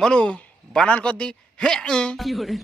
মনু বানান কর দি। হ্যাঁ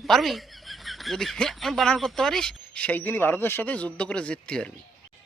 পারবি? যদি হ্যাঁ বানান করতে পারিস সেই দিনই ভারতের সাথে যুদ্ধ করে জিততে পারবি।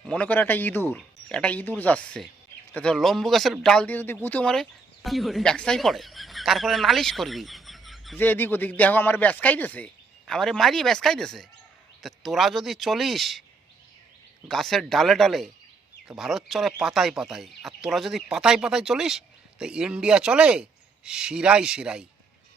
মনে করে একটা ইঁদুর একটা ইঁদুর যাচ্ছে। তা তোর লম্বু গাছের ডাল দিয়ে যদি গুঁতো মারে ব্যাকসাই পড়ে। তারপরে নালিশ করবি যে এদিক ওদিক দেখো আমার ব্যাসকাই দিছে আমারে মারিয়ে ব্যাসকাই দিছে তা তোরা যদি চলিস গাছের ডালে ডালে তো ভারত চলে পাতায় পাতায়। আর তোরা যদি পাতায় পাতায় চলিস তো ইন্ডিয়া চলে শিরাই শিরাই।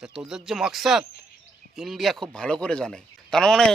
তো তোদের যে মকসাদ, ইন্ডিয়া খুব ভালো করে জানে। তার মানে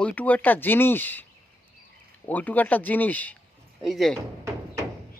ওইটুকু একটা জিনিস, ওইটুকু একটা জিনিস, এই যে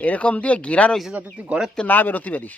এরকম দিয়ে ঘেরা রয়েছে যাতে তুই ঘরের তে না বেরোতে পারিস।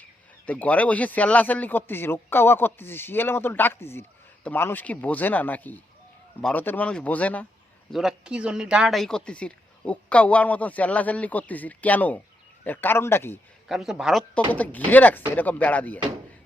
তো ঘরে বসে চেল্লা চেল্লি করতেছি রুক্কা ওয়া করতেছি শিয়ালের মতন ডাকতেছি তো মানুষ কি বোঝে না নাকি? ভারতের মানুষ বোঝে না যে ওরা কী জন্য ডাহাডাহি করতেছিস, উক্কা উয়ার মতন চেল্লা চেল্লি করতেছিস কেন? এর কারণটা কি? কারণ তো ভারত তোকে তো ঘিরে রাখছে এরকম বেড়া দিয়ে।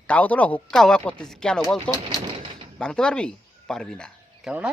তাও তোরা হুক্কা হুয়া করতেছিস, কেন বলতো? ভাঙতে পারবি? পারবি না। কেননা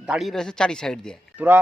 দাঁড়িয়ে রয়েছে চারি সাইড দিয়ে। তোরা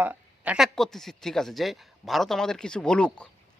অ্যাটাক করতেছিস, ঠিক আছে, যে ভারত আমাদের কিছু বলুক,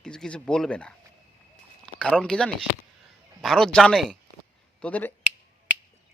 কিছু কিছু বলবে না। কারণ কি জানিস? ভারত জানে, তোদের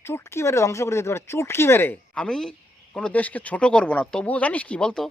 চুটকি মেরে ধ্বংস করে দিতে পারে, চুটকি মেরে। আমি কোনো দেশকে ছোট করব না, তবুও জানিস কি বলতো?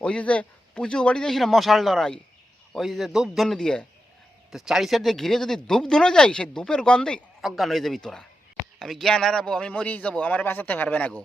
ওই যে পুজো বাড়ি দিয়েছি না মশাল লড়াই ওই যে ধূপ ধনে দিয়ে। তো চারি সাইড দিয়ে ঘিরে যদি ধূপ ধুনো যায়, সেই ধূপের গন্ধেই অজ্ঞান হয়ে যাবি তোরা। আমি জ্ঞান হারাবো, আমি মরিয়ে যাব, আমার বাঁচাতে পারবে না গো।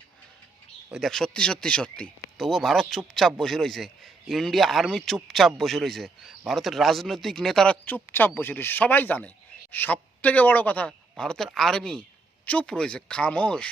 ওই দেখ, সত্যি সত্যি সত্যি। তবুও ভারত চুপচাপ বসে রয়েছে। ইন্ডিয়া আর্মি চুপচাপ বসে রয়েছে। ভারতের রাজনৈতিক নেতারা চুপচাপ বসে রয়েছে। সবাই জানে। সব থেকে বড় কথা, ভারতের আর্মি চুপ রয়েছে, খামোশ।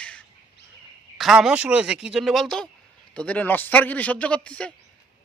খামোশ রয়েছে। কী জন্য বলতো? তোদের নস্তারগিরি সহ্য করতেছে?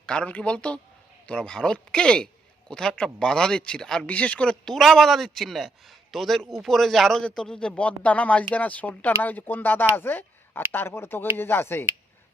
কারণ কি বলতো? তোরা ভারতকে কোথাও একটা বাধা দিচ্ছিস। আর বিশেষ করে তোরা বাধা দিচ্ছিস না। তোদের উপরে যে আরও যে তোর যে বদদানা, মাঝদানা সোডদানা ওই যে কোন দাদা আছে, আর তারপরে তোকে ওই যে যে আছে,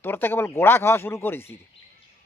তোর থেকে কেবল গোড়া খাওয়া শুরু করেছিস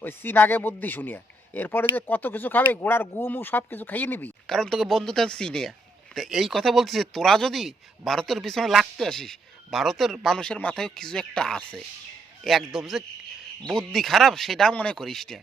ওই সিন আগে বুদ্ধি শুনিয়া। এরপরে যে কত কিছু খাবে, গোড়ার গুমু সব কিছু খাইয়ে নিবি। কারণ তোকে বন্ধু তো চিনে। তো এই কথা বলছিস তোরা যদি ভারতের পিছনে লাগতে আসিস, ভারতের মানুষের মাথায় কিছু একটা আছে। একদম যে বুদ্ধি খারাপ, সেটা মনে করিস না।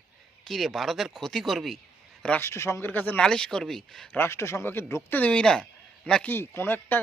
কী রে, ভারতের ক্ষতি করবি? রাষ্ট্রসংঘের কাছে নালিশ করবি? রাষ্ট্রসংঘকে ঢুকতে দিবি না? নাকি কোনো একটা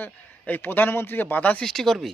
এই প্রধানমন্ত্রীকে বাধা সৃষ্টি করবি?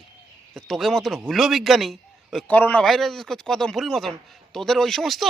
তোকে মতন হুলো বিজ্ঞানী, ওই করোনা ভাইরাস কদম ফুরির মতন, তোদের ওই সমস্ত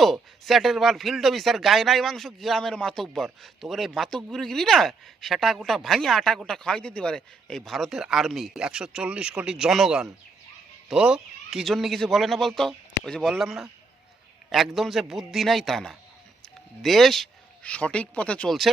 স্যাটের বাল ফিল্ড অফিসার গায়ে নাই মাংস, গ্রামের মাতব্বর। তোদের এই মাতব্বরগিরি না, সেটা গোটা ভাঙিয়ে আটা গোটা খাওয়াই দিতে পারে এই ভারতের আর্মি, একশো চল্লিশ কোটি জনগণ। তো কী জন্য কিছু বলে না বলতো? ওই যে বললাম না, একদম যে বুদ্ধি নাই তা না। দেশ সঠিক পথে চলছে,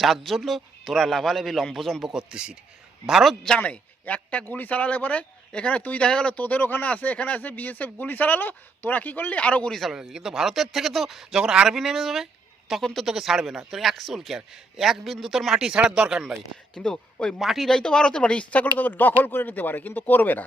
যার জন্য তোরা লাভালাভি লম্ফজম্প করতেছিস। ভারত জানে, একটা গুলি চালালে পরে এখানে তুই দেখা গেল তোদের ওখানে আছে, এখানে আছে বিএসএফ গুলি চালালো, তোরা কি করলি? আরও গুলি চালালো। কিন্তু ভারতের থেকে তো যখন আর্মি নেমে যাবে, তখন তো তোকে ছাড়বে না। তোর এক চুল কি আর এক বিন্দু তোর মাটি ছাড়ার দরকার নাই। কিন্তু ওই মাটিটাই তো ভারতের মানে ইচ্ছা করলে তোকে দখল করে নিতে পারে, কিন্তু করবে না।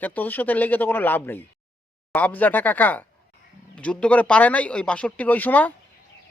কেন তোদের সাথে লেগে তো কোনো লাভ নেই। বাপ জ্যাঠা কাকা, যুদ্ধ করে পারে নাই ওই বাষট্টির ওই সময়?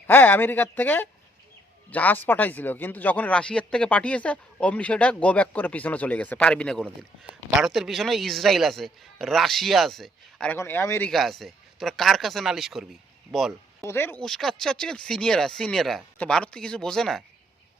হ্যাঁ আমেরিকার থেকে জাহাজ পাঠাইছিল, কিন্তু যখন রাশিয়ার থেকে পাঠিয়েছে, অমনি সেটা গো ব্যাক করে পিছনে চলে গেছে, পারবি না কোনো দিন ভারতের পিছনে ইসরায়েল আছে, রাশিয়া আছে, আর এখন আমেরিকা আছে। তোরা কার কাছে নালিশ করবি? বল। ওদের উস্কাচ্ছে হচ্ছে সিনিয়ররা সিনিয়ররা। তো ভারতকে কিছু বোঝে না?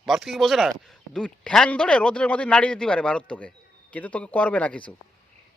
ভারতকে কি বোঝে না? দুই ঠ্যাং ধরে রোদের মধ্যে নাড়িয়ে দিতে পারে ভারত তোকে। কিন্তু তোকে করবে না কিছু।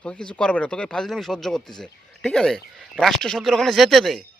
তোকে কিছু করবে না, তোকে ফাজলামি সহ্য করতেছে। ঠিক আছে? রাষ্ট্রসংঘের ওখানে যেতে দে।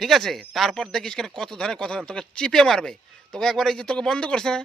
ঠিক আছে? তারপর দেখিস কেন কত ধরনের কত তোকে চিপে মারবে। তোকে একবার এই যে তোকে বন্ধ করছে না?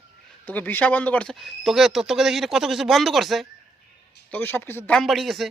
তোকে ভিসা বন্ধ করছে। তোকে তোকে দেখিস কত কিছু বন্ধ করছে? তোকে সব কিছুর দাম বাড়িয়ে গেছে।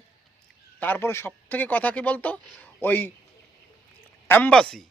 তারপরে সব থেকে কথা কি বলতো? ওই অ্যাম্বাসি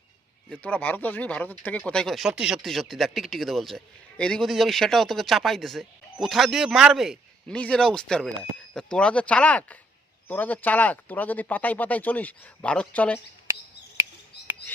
যে তোরা ভারত আসবি, ভারতের থেকে কোথায় কোথায়? সত্যি সত্যি সত্যি, দেখ টিকি টিকিতে বলছে। এদিক ওদিক যাবি, সেটাও তোকে চাপাই দিছে। কোথা দিয়ে মারবে? নিজেরাও বুঝতে পারবে না। তা তোরা যে চালাক, তোরা যে চালাক, তোরা যদি পাতায় পাতায় চলিস, ভারত চলে।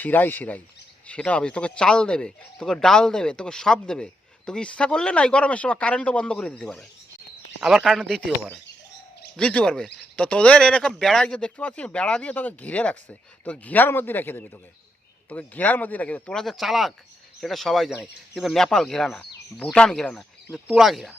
শিরাই শিরাই সেটা হবে তোকে চাল দেবে, তোকে ডাল দেবে, তোকে সব দেবে। তোকে ইচ্ছা করলে না, এই গরমের সময় কারেন্টও বন্ধ করে দিতে পারে। আবার কারেন্ট দিতেও পারে। দিতে পারবে। তো তোদের এরকম বেড়া যে দেখতে পাচ্ছিস? বেড়া দিয়ে তোকে ঘিরে রাখছে। তোকে ঘিরার মধ্যে রেখে দেবে তোকে। তোকে ঘেরার মধ্যে রেখে দেবে। তোরা যে চালাক, সেটা সবাই জানে। কিন্তু নেপাল ঘেরা না, ভুটান ঘেরা না, কিন্তু তোরা ঘেরা।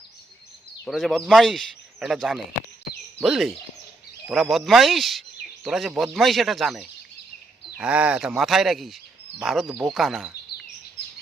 তোরা যে বদমাইশ, এটা জানে। বুঝলি? তোরা বদমাইশ, তোরা যে বদমাইশ, এটা জানে। হ্যাঁ তা মাথায় রাখিস। ভারত বোকা না।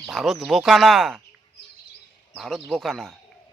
ভারত বোকা না। ভারত বোকা না।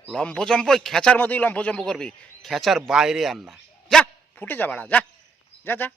লম্ফজম্প ওই খেঁচার মধ্যেই লম্ফজম্প করবি। খেঁচার বাইরে আর না। যা, ফুটে যা বাড়া, যা। যা যা।